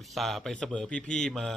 อุตส่าห์ไปเสมอพี่ๆมา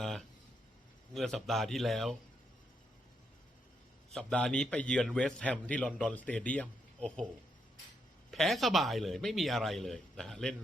เมื่อสัปดาห์ที่แล้ว สัปดาห์นี้ไปเยือนเวสต์แฮมที่ลอนดอนสเตเดียม โอ้โห แพ้สบายเลย ไม่มีอะไรเลยนะฮะเล่น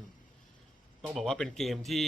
ต้องบอกว่าเป็นเกมที่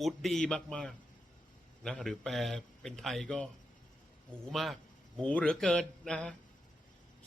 อุดดีมากๆ นะ หรือแปลเป็นไทยก็ หมูมาก หมูเหลือเกินนะฮะ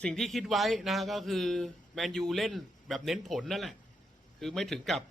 สิ่งที่คิดไว้นะฮะก็คือ แมนยูเล่นแบบเน้นผลนั่นแหละ คือไม่ถึงกับ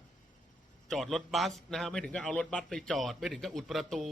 จอดรถบัสนะฮะไม่ถึงกับเอารถบัสไปจอด ไม่ถึงกับอุดประตู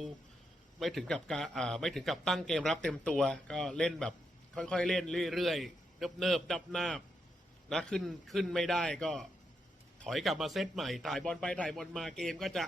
ไม่ถึงกับการอ่าไม่ถึงกับตั้งเกมรับเต็มตัว ก็เล่นแบบค่อยๆเล่นเรื่อยๆเนิบเนิบๆดับหน้าบนะขึ้นขึ้นไม่ได้ก็ถอยกลับมาเซตใหม่ถ่ายบอลไปถ่ายบอลมาเกมก็จะ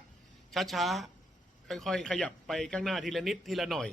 ช้าๆค่อยๆขยับไปข้างหน้าทีละนิดทีละหน่อย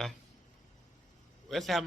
นะเวสแฮม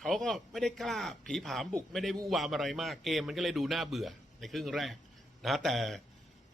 เขาก็ไม่ได้กล้าผีผามบุกไม่ได้วู่วามอะไรมากเกมมันก็เลยดูน่าเบื่อในครึ่งแรก นะแต่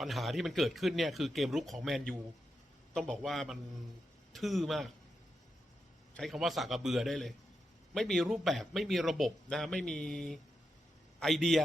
ปัญหาที่มันเกิดขึ้นเนี่ยคือเกมรุกของแมนยูต้องบอกว่ามันทื่อมาก ใช้คำว่าสากกระเบือได้เลย ไม่มีรูปแบบไม่มีระบบนะ ไม่มีไอเดีย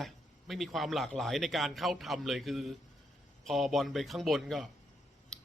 ไม่มีความหลากหลายในการเข้าทำเลยคือ พอบอลไปข้างบนก็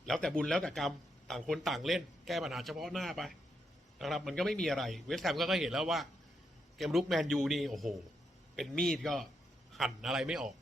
แล้วแต่บุญแล้วแต่กรรมต่างคนต่างเล่น แก้ปัญหาเฉพาะหน้าไปนะครับ มันก็ไม่มีอะไร เวสต์แฮมก็เห็นแล้วว่า เกมรุกแมนยูนี่โอ้โห เป็นมีดก็หั่นอะไรไม่ออก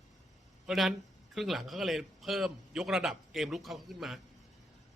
เพราะฉะนั้นครึ่งหลังเขาก็เลยเพิ่มยกระดับเกมรุกเขาขึ้นมา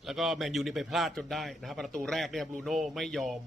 แล้วก็แมนยูนี่ไปพลาดจนได้นะครับประตูแรกเนี่ยบรูโน่ไม่ยอม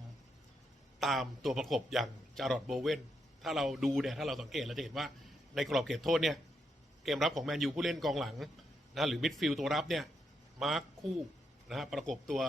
ตามตัวประกบอย่างจารอดโบเวนถ้าเราดูเนี่ยถ้าเราสังเกตเราจะเห็นว่าในกรอบเขตโทษเนี่ย เกมรับของแมนยูผู้เล่นกองหลังนะหรือมิดฟิลด์ตัวรับเนี่ยมาร์คคู่นะฮะประกบตัว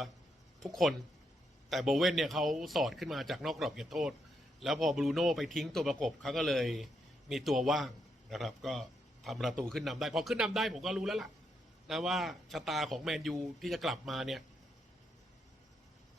ทุกคน แต่โบเวนเนี่ยเขาสอดขึ้นมาจากนอกกรอบเขตโทษ แล้วพอบรูโน่ไปทิ้งตัวประกบเขาก็เลยมีตัวว่างนะครับ ก็ ทำประตูขึ้นนำได้ พอขึ้นนำได้ผมก็รู้แล้วล่ะนะว่าชะตาของแมนยูที่จะกลับมาเนี่ย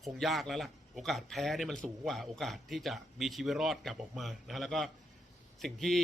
คงยากแล้วล่ะ โอกาสแพ้เนี่ยมันสูงกว่า โอกาสที่จะมีชีวิตรอดกลับออกมานะแล้วก็สิ่งที่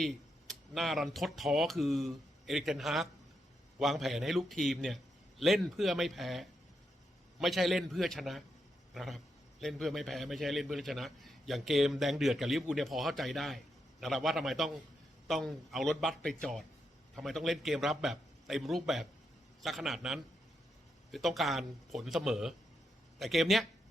น่ารันทดท้อคือเอริกเทนฮาร์กวางแผนให้ลูกทีมเนี่ย เล่นเพื่อไม่แพ้ ไม่ใช่เล่นเพื่อชนะนะครับ เล่นเพื่อไม่แพ้ ไม่ใช่เล่นเพื่อชนะ อย่างเกมแดงเดือดกับลิเวอร์พูลเนี่ยพอเข้าใจได้นะครับว่าทำไมต้องต้องเอารถบัสไปจอด ทำไมต้องเล่นเกมรับแบบเต็มรูปแบบสักขนาดนั้นคือต้องการผลเสมอ แต่เกมเนี้ย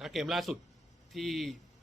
นะเกมล่าสุดที่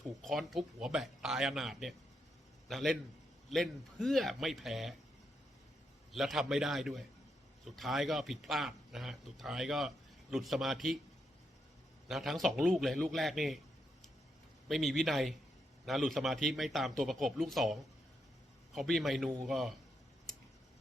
ถูกค้อนทุบหัวแบะตายอนาถเนี่ยนะเล่นเล่นเพื่อไม่แพ้ แล้วทำไม่ได้ด้วย สุดท้ายก็ผิดพลาดนะฮะสุดท้ายก็หลุดสมาธินะทั้งสองลูกเลยลูกแรกนี่ ไม่มีวินัยนะหลุดสมาธิไม่ตามตัวประกบลูกสองคอบบี้ไมนูก็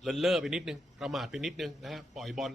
เลินเล่อไปนิดนึง ประมาทไปนิดนึงนะฮะปล่อยบอล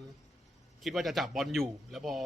คิดว่าจะจับบอลอยู่ แล้วพอ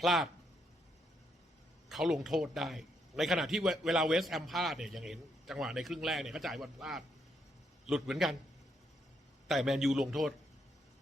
พลาดเขาลงโทษได้ ในขณะที่เวเวลาเวสต์แฮมพลาดเนี่ยอย่างเห็น จังหวะในครึ่งแรกเนี่ยเขาจ่ายบอลพลาด หลุดเหมือนกัน แต่แมนยูลงโทษ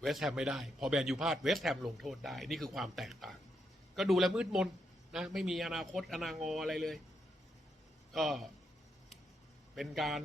เวสต์แฮมไม่ได้ พอแมนยูพลาดเวสต์แฮมลงโทษได้ นี่คือความแตกต่าง ก็ดูแลมืดมนนะไม่มีอนาคตอนางออะไรเลย ก็เป็นการ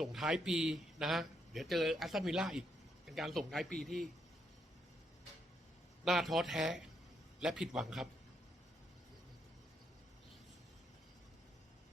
ส่งท้ายปีนะฮะ ดี๋ยวเจอแอสตันวิลล่าอีก เป็นการส่งท้ายปีที่ น่าท้อแท้และผิดหวังครับ